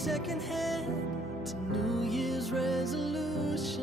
second hand to New Year's resolutions.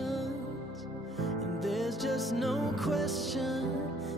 And there's just no question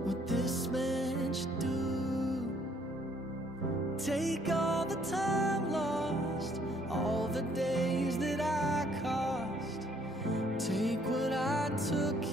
what this man should do. Take all the time lost, all the days that I cost. Take what I took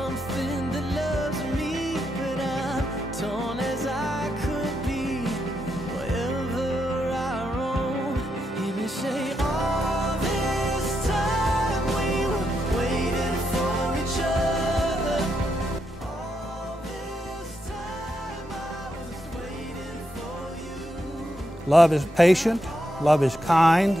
Love is patient, love is kind,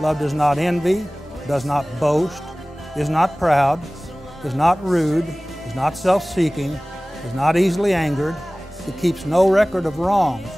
love does not envy, does not boast, is not proud, is not rude, is not self seeking, is not easily angered, it keeps no record of wrongs.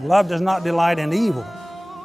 Love does not delight in evil,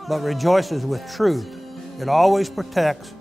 but rejoices with truth. It always protects,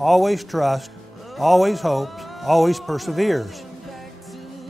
always trusts, always hopes, always perseveres.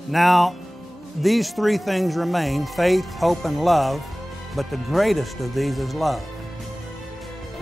Now, these three things remain faith, hope, and love, but the greatest of these is love.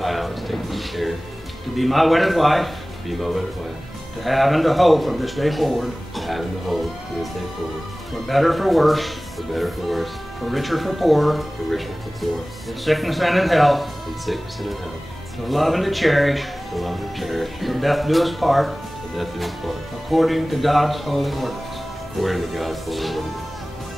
I always take good care To be my wedded wife, to be my wedded wife, to have and to hold from this day forward, to have and to hold from this day forward, for better, for worse, for better, for worse, for richer, for poorer, for richer, for poorer. in sickness and in health, in sickness and in health, to love and to cherish, to love and to cherish, till death do us part, till death do us part, according to God's holy ordinance. according to God's holy ordinance.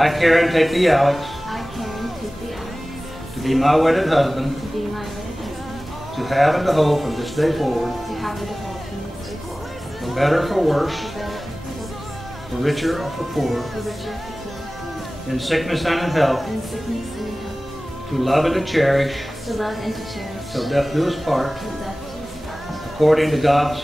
I, Karyn, take thee, Alex, I, Karyn, take the Alex, to be my wedded husband, to be my wedded husband, to have and to hope from this day forward, to have and to hold from this day forward, for better, for worse, for better for worse, for richer or for poorer, for richer and for poorer, in sickness and in health, in sickness and in health, to love and to cherish, to love and to cherish, till death do us part, till death do us part, according to God's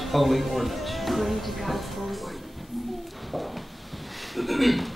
holy ordinance. according to God's holy ordinance.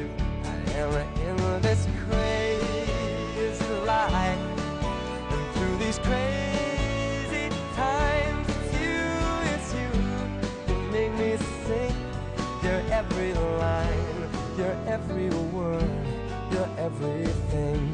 Everything.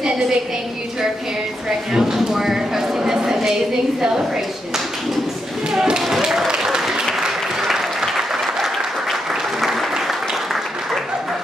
Extend a big thank you to our parents right now for hosting this amazing celebration.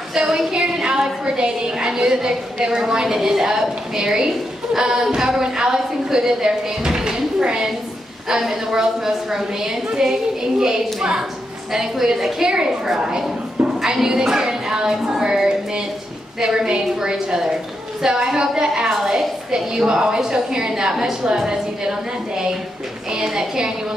So when Karyn and Alex were dating, I knew that they, they were going to end up married. Um, however, when Alex included their family and friends um, in the world's most romantic engagement that included a carriage ride, I knew that Karyn and Alex were meant, they were made for each other. So I hope that Alex, that you will always show Karyn that much love as you did on that day, and that Karyn, you will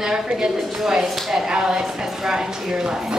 never forget the joy that Alex has brought into your life.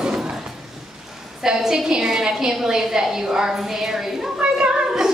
So to Karyn, I can't believe that you are married. Oh my gosh!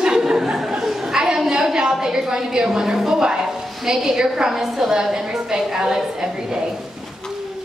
I have no doubt that you're going to be a wonderful wife. Make it your promise to love and respect Alex every day.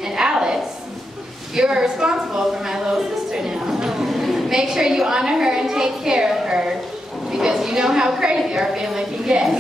And Alex, you are responsible for my little sister now. Make sure you honor her and take care of her because you know how crazy our family can get.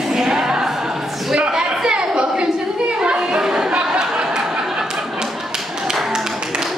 With that said, welcome to the family.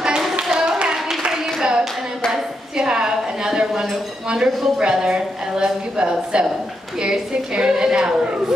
I'm so happy for you both, and I'm blessed to have another wonderful, wonderful brother. I love you both. So, here's to Karyn and Alex.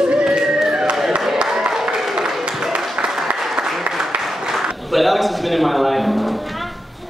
But Alex has been in my life.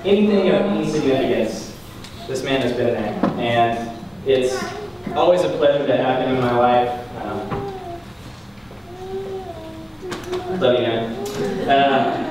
Anything of any significance, this man has been there. And it's always a pleasure to have him in my life. Um, love you, man. Uh,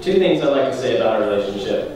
two things I'd like to say about our relationship.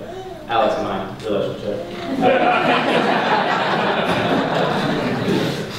Alex and my relationship.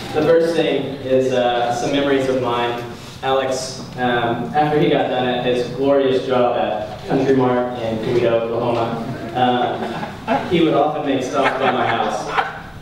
The first thing is uh, some memories of mine. Alex, um, after he got done at his glorious job at Country Mart in Coweta, Oklahoma, uh, he would often make stops by my house.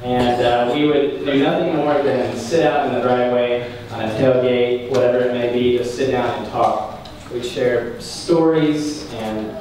And uh, we would do nothing more than sit out in the driveway on a tailgate, whatever it may be, just sit down and talk. We'd share stories and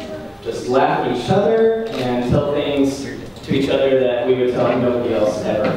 just laugh at each other and tell things to each other that we would tell nobody else ever.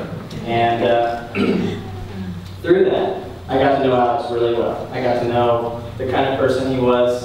And uh, through that, I got to know Alex really well. I got to know the kind of person he was.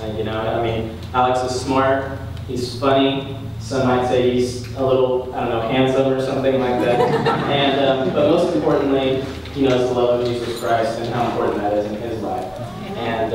Uh, you know, I mean, Alex is smart. He's funny. Some might say he's a little, I don't know, handsome or something like that. and um, but most importantly, he knows the love of Jesus Christ and how important that is in his life. And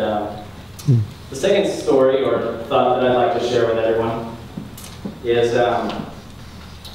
The second story or thought that I'd like to share with everyone is um,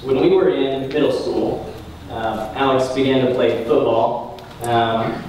when we were in middle school, um, Alex began to play football. Um,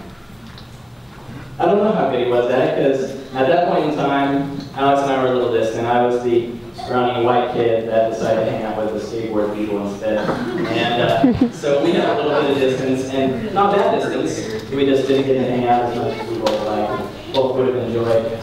I don't know how good he was at it because at that point in time, Alex and I were a little distant. I was the scrawny white kid that decided to hang out with the skateboard people instead. And uh, so we had a little bit of distance, and not that distance. We just didn't get to hang out as much as we both liked. Both would have enjoyed.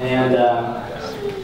And uh,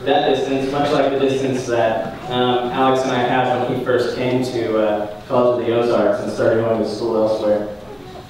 that distance, much like the distance that um, Alex and I had when he first came to uh, College of the Ozarks and started going to school elsewhere,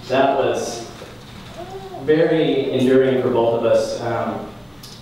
that was very enduring for both of us. Um,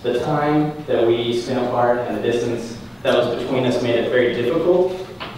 the time that we spent apart and the distance that was between us made it very difficult,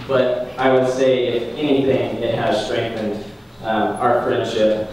but I would say, if anything, it has strengthened um, our friendship.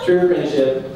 True friendship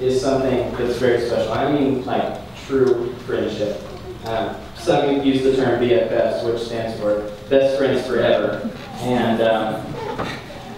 is something that's very special. I mean, like, true friendship. Um, some use the term BFFs, which stands for Best Friends Forever. And um,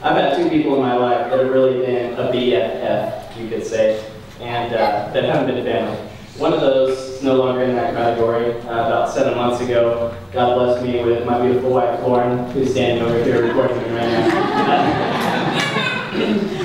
I've had two people in my life that have really been a BFF, you could say, and uh, that haven't been family. One of those is no longer in that category. Uh, about seven months ago, God blessed me with my beautiful wife, Lauren, who's standing over here recording me right now.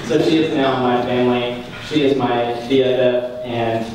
so she is now my family. She is my BFF, and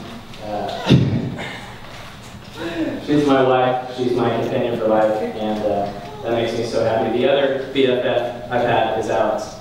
uh, she's my wife. She's my companion for life, and uh, that makes me so happy. The other BFF I've had is Alex,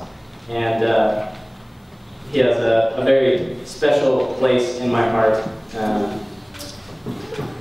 and uh, he has a, a, very special place in my heart. Um,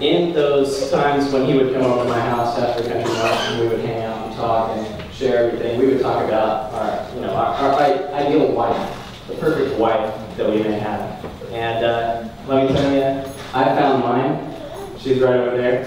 in those times when he would come over to my house after Country Mart and we would hang out and talk and share everything, we would talk about our, you know, our, our ideal wife, the perfect wife that we may have. And uh, let me tell you, I found mine. She's right over there.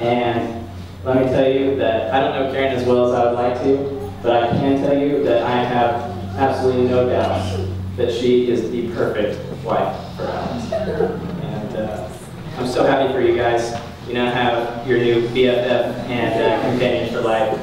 And let me tell you that I don't know Karyn as well as I would like to, but I can tell you that I have absolutely no doubts that she is the perfect wife for Alex. And uh, I'm so happy for you guys. You now have your new BFF and uh, companion for life.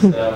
So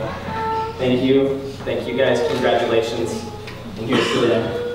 thank you. Thank you guys. Congratulations. And here's to them.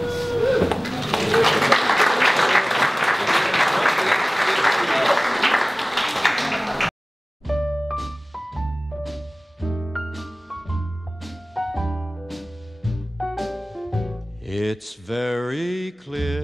It's very clear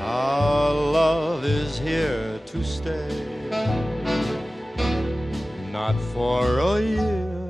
our love is here to stay. Not for a year,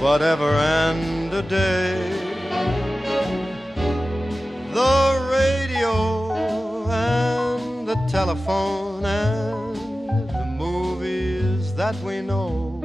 but ever and a day. The radio and the telephone and the movies that we know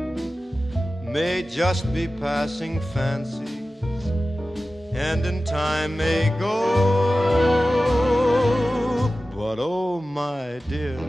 may just be passing fancies and in time may go. But oh, my dear,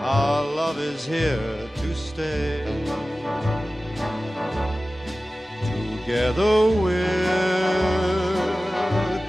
our love is here to stay. Together we're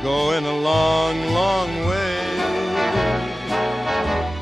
going a long, long way.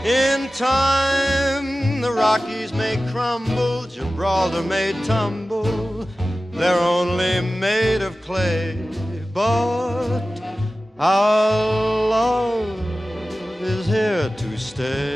In time, the Rockies may crumble, Gibraltar may tumble. They're only made of clay, but our love is here to stay.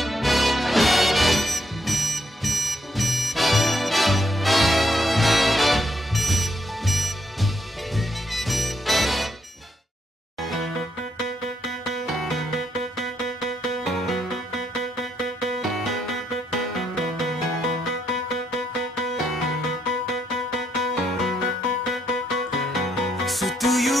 So do you.